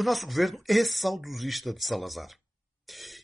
O nosso governo é saudosista de Salazar.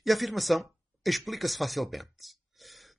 E a afirmação explica-se facilmente.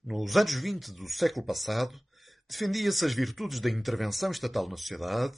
Nos anos 20 do século passado, defendia-se as virtudes da intervenção estatal na sociedade,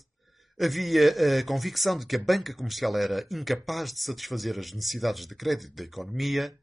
havia a convicção de que a banca comercial era incapaz de satisfazer as necessidades de crédito da economia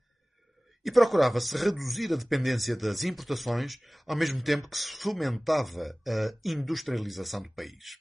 e procurava-se reduzir a dependência das importações ao mesmo tempo que se fomentava a industrialização do país.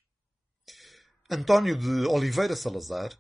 António de Oliveira Salazar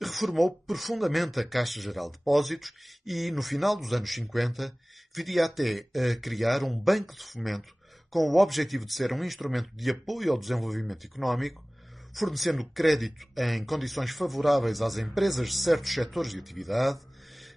reformou profundamente a Caixa Geral de Depósitos e, no final dos anos 50, viria até a criar um banco de fomento com o objetivo de ser um instrumento de apoio ao desenvolvimento económico, fornecendo crédito em condições favoráveis às empresas de certos setores de atividade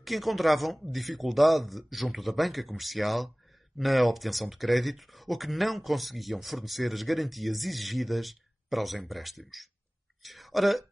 que encontravam dificuldade junto da banca comercial na obtenção de crédito ou que não conseguiam fornecer as garantias exigidas para os empréstimos. Ora,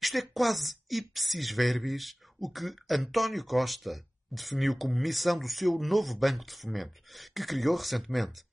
isto é quase ipsis verbis o que António Costa definiu como missão do seu novo banco de fomento, que criou recentemente.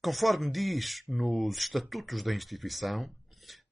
Conforme diz nos estatutos da instituição,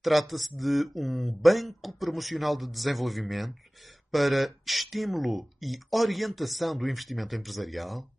trata-se de um banco promocional de desenvolvimento para estímulo e orientação do investimento empresarial,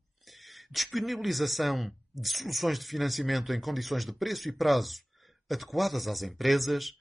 disponibilização de soluções de financiamento em condições de preço e prazo adequadas às empresas,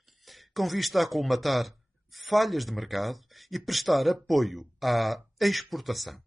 com vista a colmatar falhas de mercado e prestar apoio à exportação.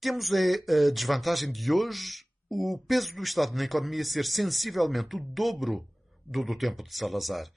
Temos é a desvantagem de hoje o peso do Estado na economia ser sensivelmente o dobro do do tempo de Salazar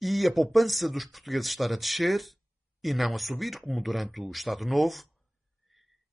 e a poupança dos portugueses estar a descer e não a subir, como durante o Estado Novo,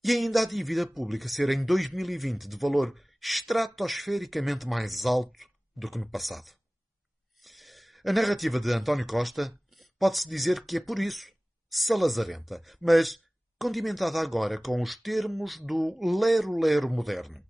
e ainda a dívida pública ser em 2020 de valor estratosfericamente mais alto do que no passado. A narrativa de António Costa pode-se dizer que é por isso salazarenta, mas condimentada agora com os termos do lero-lero moderno.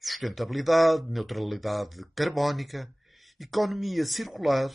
Sustentabilidade, neutralidade carbónica, economia circular,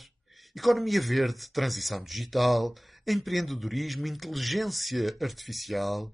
economia verde, transição digital, empreendedorismo, inteligência artificial,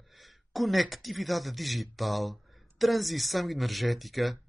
conectividade digital, transição energética,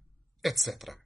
etc.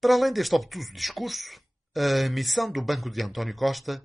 Para além deste obtuso discurso, a missão do Banco de António Costa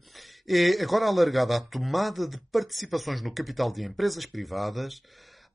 é agora alargada à tomada de participações no capital de empresas privadas,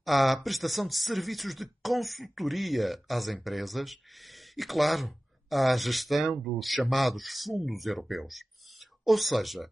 à prestação de serviços de consultoria às empresas e, claro, à gestão dos chamados fundos europeus. Ou seja,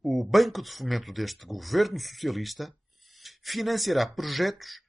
o Banco de Fomento deste governo socialista financiará projetos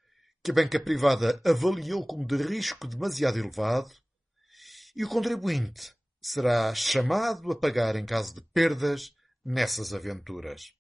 que a banca privada avaliou como de risco demasiado elevado e o contribuinte será chamado a pagar em caso de perdas nessas aventuras.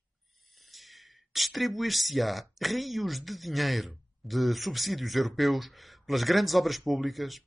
Distribuir-se-á rios de dinheiro de subsídios europeus pelas grandes obras públicas,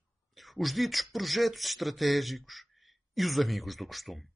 os ditos projetos estratégicos e os amigos do costume.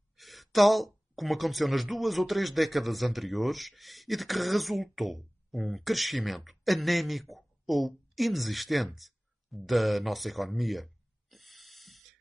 Tal como aconteceu nas duas ou três décadas anteriores e de que resultou um crescimento anémico ou inexistente da nossa economia.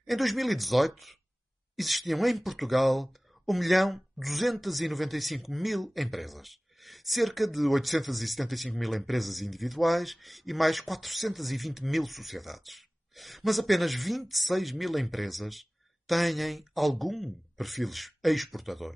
Em 2018, existiam em Portugal 1 milhão 295 mil empresas, cerca de 875 mil empresas individuais e mais 420 mil sociedades. Mas apenas 26 mil empresas têm algum perfil exportador,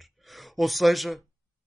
ou seja,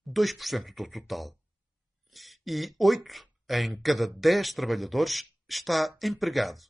2% do total. E 8 em cada 10 trabalhadores está empregado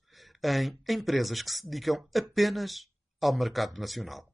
em empresas que se dedicam apenas ao mercado nacional.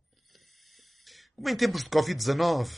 Como em tempos de Covid-19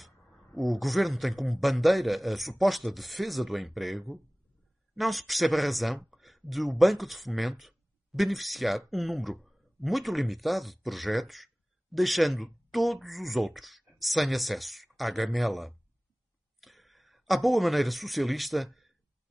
o governo tem como bandeira a suposta defesa do emprego, não se percebe a razão de o Banco de Fomento beneficiar um número muito limitado de projetos, deixando todos os outros sem acesso à gamela. À boa maneira socialista,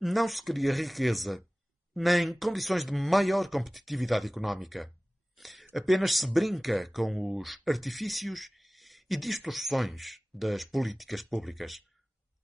não se cria riqueza nem condições de maior competitividade económica. Apenas se brinca com os artifícios e distorções das políticas públicas.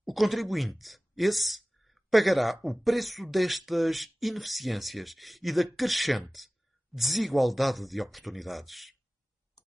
O contribuinte, esse, pagará o preço destas ineficiências e da crescente desigualdade de oportunidades.